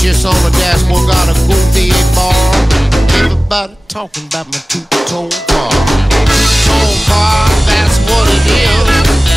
Just on the dashboard, got a V8 bar. Everybody talking about my two-tone car. Two-tone car, that's what it is.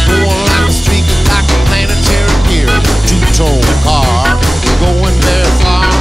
Going like a streak, like a planetary gear. Two-tone car, going very far.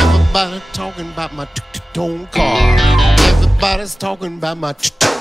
Everybody talking about my two-tone car. Everybody's talking about my two-tone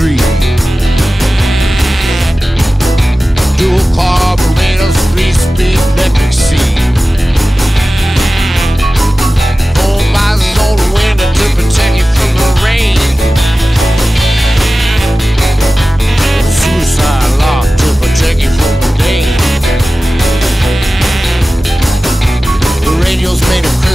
street.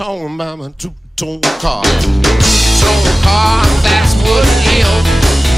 About my two-tone car. Two-tone car, that's what it is.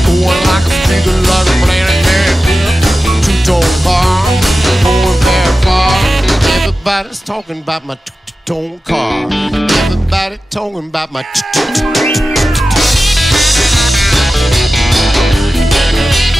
Going like a figure, like a planetary. Two-tone car, going very far. Everybody's talking about my two-tone car. Everybody talking about my two-tone Two-tone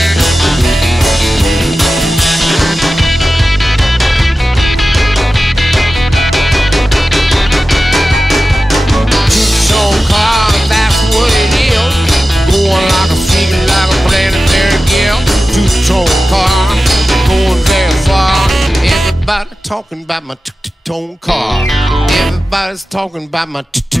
Everybody talking about my two-tone car. Everybody's talking about my two-tone,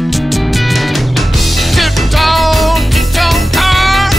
two-tone car.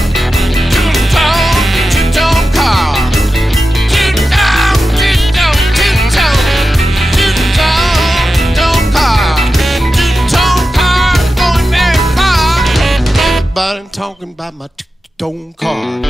Two-tone, two-tone car. Talking about my two-tone car.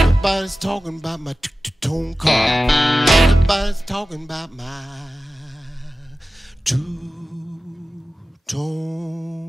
Everybody's talking about my two-tone car. Everybody's talking about my two-tone car.